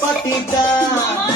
vai.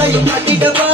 சட்டையும் கட்டிடவா?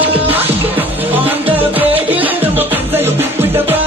ஆண்ட வேகில் நம்ம பெண்சையும் கூப்பிட்டவா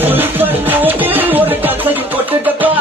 சூப்பர் நோட்டில் ஒரு கசையும் கொட்டுட்டப்பா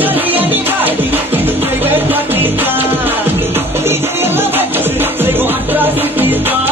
ஜாலியா நீ வாட்டி இது பிரைவேட் பார்ட்டி தான் இதையெல்லாம் வச்சு செய்வோம் atrocity தான்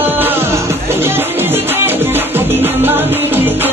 அவ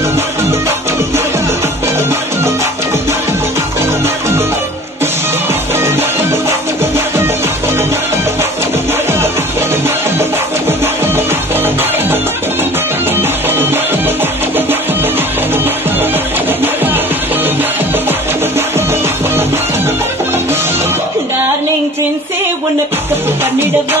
டார்லிங் உன்னை பிக்கப் பண்ணிடவா.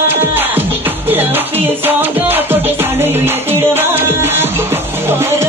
லவ் ஃபீல் சாங்க போட்டு சடையும் ஏத்திடவா போற